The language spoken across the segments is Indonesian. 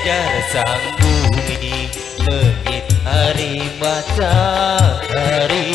jajar sang bumi Legit hari matahari.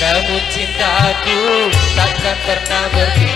Namun cintaku takkan pernah berhenti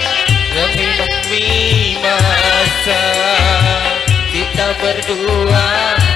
Demi demi masa. Kita berdua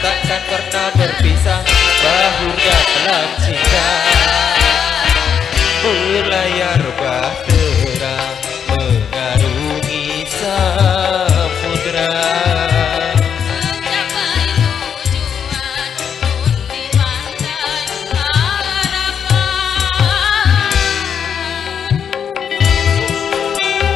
takkan pernah berpisah Bahur dan lancing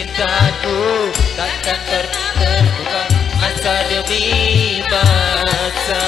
cintaku takkan pernah terbuka masa demi masa.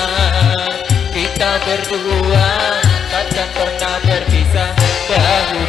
Kita berdua takkan pernah berpisah. Bahu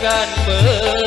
akan ber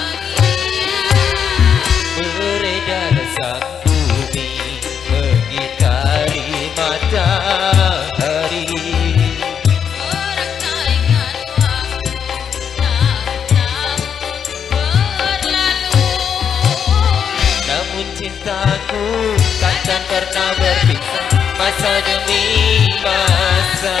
cintaku Takkan pernah berpisah Masa demi masa.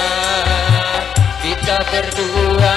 Kita berdua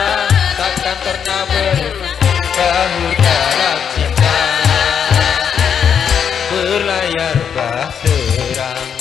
Takkan pernah berbaur dalam cinta. Berlayar bahtera